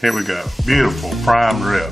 Here we go. Beautiful prime rib.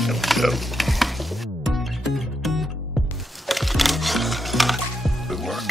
Here we go. Good work.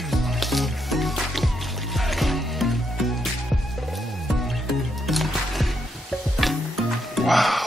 Wow.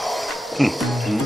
Hi,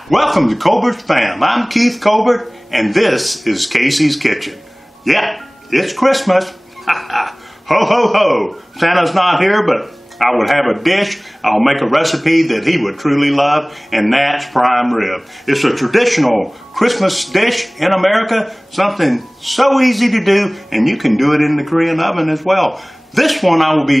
welcome to Colbert's Fam. I'm Keith Colbert, and this is KC's Kitchen. Yeah, it's Christmas. ho, ho, ho. Santa's not here, but I would have a dish. I'll make a recipe that he would truly love, and that's prime rib. It's a traditional Christmas dish in America, something so easy to do, and you can do it in the Korean oven as well. This one I will be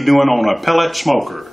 doing on a pellet smoker.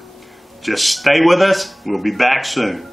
Just stay with us. We'll be back soon.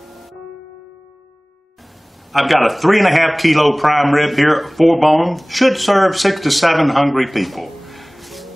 I've got a three and a half kilo prime rib here, four bone, should serve six to seven hungry people.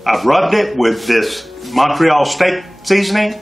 I've rubbed it with this Montreal steak seasoning,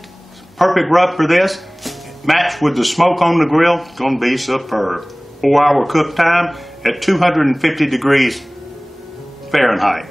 perfect rub for this, matched with the smoke on the grill, gonna be superb. Four hour cook time at 250 degrees Fahrenheit.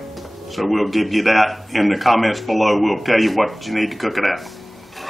So we'll give you that in the comments below. We'll tell you what you need to cook it at.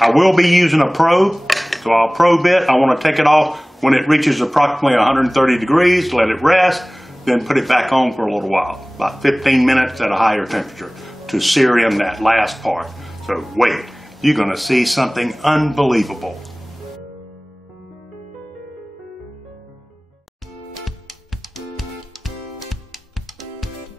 I will be using a probe, so I'll probe it. I want to take it off when it reaches approximately 130 degrees, let it rest, then put it back on for a little while, about 15 minutes at a higher temperature to sear in that last part. So wait, you're going to see something unbelievable.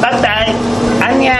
Bye-bye. 안녕.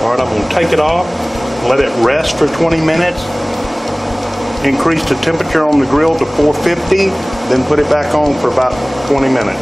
All right, I'm to take it off, let it rest for 20 minutes, increase the temperature on the grill to 450, then put it back on for about 20 minutes.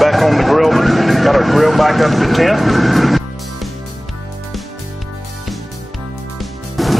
Back on the grill, got our grill back up to 10.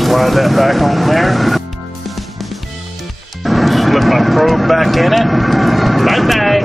Slide that back on there. Probe back in it. Bye bye.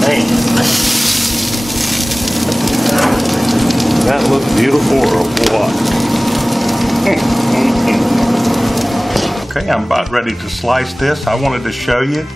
Man. That looks beautiful or what? okay, I'm about ready to slice this. I wanted to show you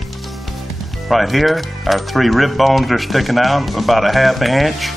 right here. Our three rib bones are sticking out about a half inch,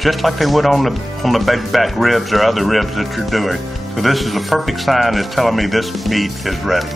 just like they would on the on the back back ribs or other ribs that you're doing. So this is a perfect sign. It's telling me this meat is ready.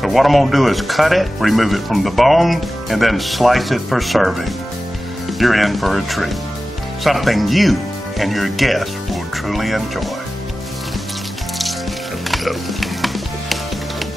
So what I'm gonna do is cut it, remove it from the bone, and then slice it for serving. You're in for a treat. Something you and your guests will truly enjoy.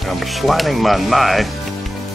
I'm sliding my knife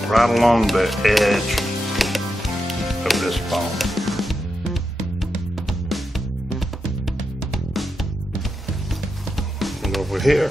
right along the edge of this bone. Over here.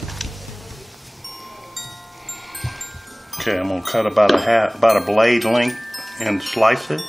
Okay, I'm gonna cut about a half, about a blade length and slice it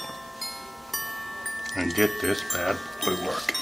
and get this bad boy working.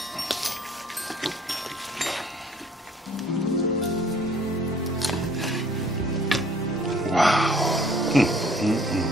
Wow. Hmm, hmm, hmm.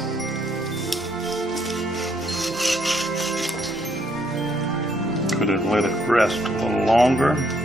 Could have let it rest a little longer.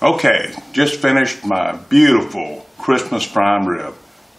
Okay, just finished my beautiful Christmas prime rib.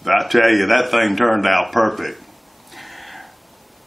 I tell you, that thing turned out perfect.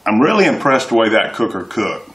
I'm really impressed the way that cooker cooked.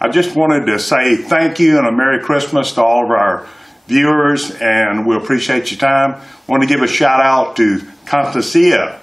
I just wanted to say thank you and a Merry Christmas to all of our viewers, and we appreciate your time. Want to give a shout out to Constancia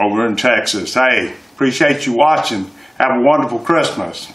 over in Texas. Hey, appreciate you watching. Have a wonderful Christmas.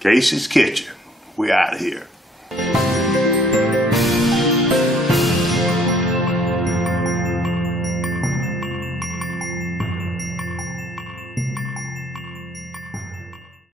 KC's Kitchen. We out here.